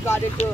కాడెట్టు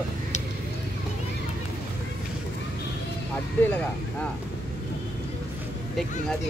అడ్డు ఇలాగా టెక్కింగ్ అది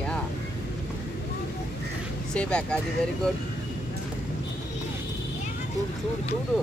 సే బ్యాక్ అది వెరీ గుడ్ చూడు చూడు చూడు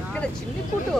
ఇక్కడ చిన్ని పుట్టు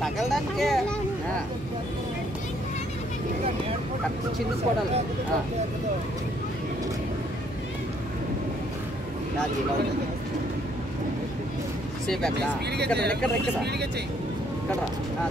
తగలడానికే ఆ. కరెక్ట్ చిన్ని కొడాలి ఆ. అది ఇలా ఉంది. సేఫ్ ఎక్కడ ఇక్కడ ఇక్కడ రా, ఇక్కడ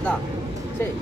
దా. చేయి.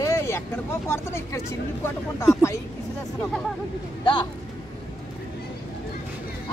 ఏ ఎక్కడికో కొడుతున్నా ఇక్కడ చిన్ని కొట్టకుండా పైకి విసిరేస్తున్నావు దా.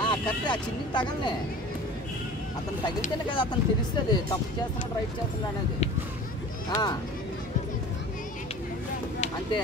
ఆ, కరెక్ట్. ఆ చిన్ని తగలనే. అతను తగిలితేనే కదా అతను తెలుస్తుంది. తప్పు చేస్తున్నాడు రైట్ చేస్తున్నాడు అనేది. అంతే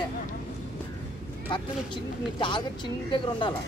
కరెక్ట్ నువ్వు చిన్ని నీ టార్గెట్ చిన్ని దగ్గర ఉండాలి?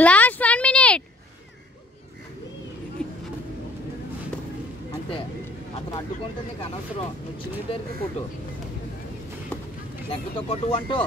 లాస్ట్ వన్ మినిట్ అంతే. అతను అడ్డుకుంటే నీకు అనవసరం. నువ్వు చిన్ని దగ్గరికి కొట్టు. లెక్కతో కొట్టు అంటూ.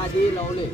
అది లవ్లీ.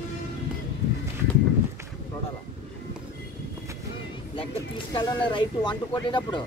చూడాల? లెక్క తీసుకెళ్ళాలి రైట్ వంట కొట్టేటప్పుడు.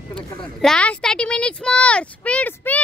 ఇక్కడ ఇక్కడ రండి. Last thirty minutes more speed speed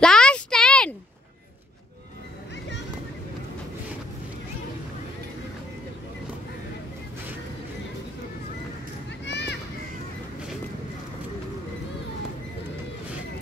Last 10.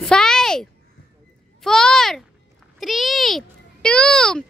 Five, four, three, two,